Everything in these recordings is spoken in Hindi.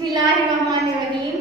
बिस्मिल्लाहिर्रहमानिर्रहीम।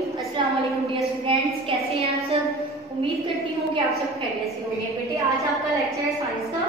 Dear students. कैसे हैं आप सब? उम्मीद करती हूँ कि आप सब खैरियत से होंगे। बेटे, आज आपका लेक्चर है साइंस का।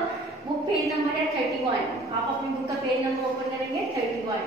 बुक पेज नंबर है थर्टी वन आप अपनी बुक का पेज नंबर ओपन करेंगे थर्टी वन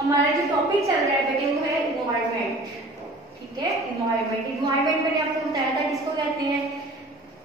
हमारा जो टॉपिक चल रहा है बेटे, वो है इन्वायरमेंट ठीक है? इन्वायरमेंट इन्वायरमेंट मैंने आपको बताया था किसको कहते हैं?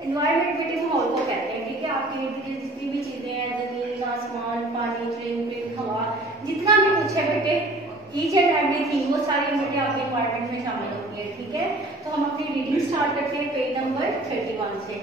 इन्वायरमेंट बेटे माहौल को कहते हैं। ठीक है? आपके इर्द गिर्द जितनी भी चीज़ें हैं, ज़मीन, आसमान, पानी ट्रेन हवा, जितना भी कुछ है बेटे ईच एंड एवरीथिंग वो सारी बेटे आपके इन्वायरमेंट में शामिल होती है ठीक है? तो हम अपनी रीडिंग स्टार्ट करते हैं पेज नंबर थर्टी वन से।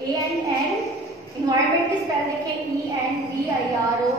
ए एंड एन इन्वायरमेंट के स्पेल देखें E N B I R O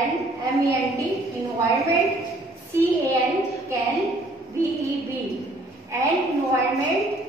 N M E N T environment C A N can B E be and environment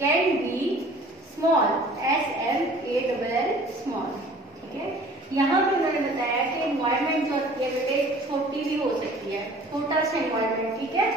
can be small S M A double L small ठीक है यहाँ पे उन्होंने बताया कि इन्वायरमेंट जो होती है बेटे छोटी भी हो सकती है छोटा सा इन्वायरमेंट ठीक है?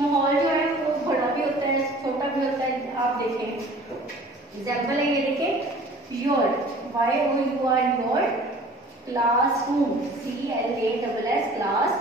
माहौल जो है वो बड़ा भी होता है, छोटा भी होता है, आप देखें। एग्ज़ाम्पल है ये देखें। Your Y O U R your classroom C L A double S class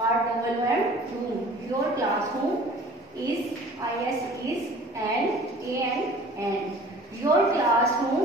R double M room your classroom is I S is N A N N your classroom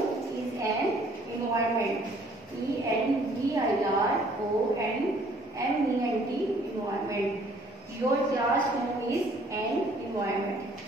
Your classroom is an environment.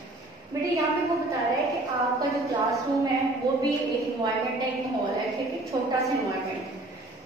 बेटे, यहाँ पे वो बता रहा है कि आपका जो क्लासरूम है, वो भी एक इन्वायरमेंट है एक माहौल है, ठीक है? छोटा सा इन्वायरमेंट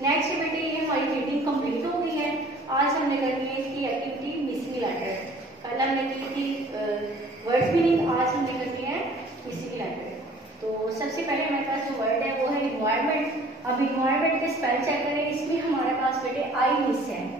नेक्स्ट बेटे, ये हमारी रीडिंग कंप्लीट हो गई है। आज हमने करनी है इसकी एक्टिविटी मिसिंग लेटर कल हमने की थी वर्ड्स मीनिंग आज हमने करनी है मिसिंग लेटर तो सबसे पहले हमारे पास जो वर्ड है, वो है इन्वायरमेंट अब इन्वायरमेंट के स्पेल चेक करें, इसमें हमारे पास बेटे आई मिस है। N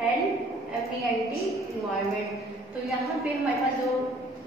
R M E N T environment तो यहाँ पे हमारे पास जो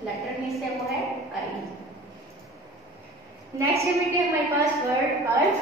लेटर मिस है वो है आई नेक्स्ट है बेटे हमारे पास word earth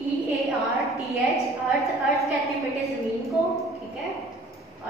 E A R T H earth earth कहते हैं बेटे ज़मीन को, ठीक है?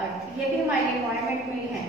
अर्थ ये भी हमारे इन्वायरमेंट में है।